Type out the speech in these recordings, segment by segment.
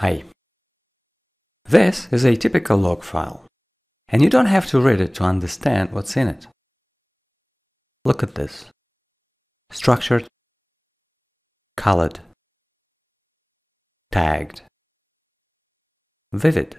Hi. This is a typical log file, and you don't have to read it to understand what's in it. Look at this. Structured, colored, tagged, vivid.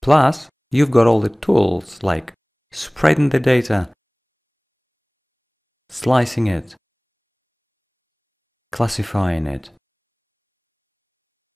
Plus, you've got all the tools like spreading the data, slicing it, classifying it,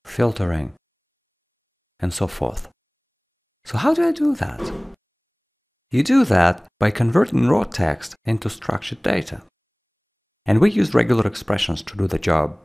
filtering, and so forth. So how do I do that? You do that by converting raw text into structured data. And we use regular expressions to do the job.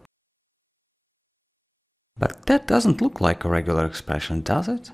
But that doesn't look like a regular expression, does it?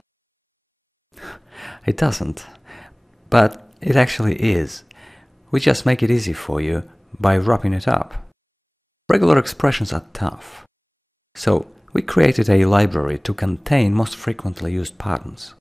It doesn't. But it actually is. We just make it easy for you by wrapping it up. Regular expressions are tough. So we created a library to contain most frequently used patterns.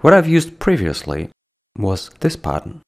What I've used previously was this pattern.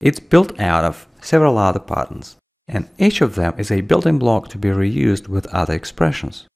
It's built out of several other patterns, and each of them is a building block to be reused with other expressions.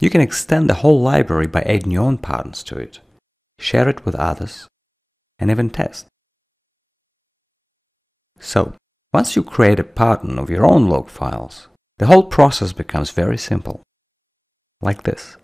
You can extend the whole library by adding your own patterns to it, share it with others, and even test. So, once you create a pattern of your own log files, the whole process becomes very simple, like this.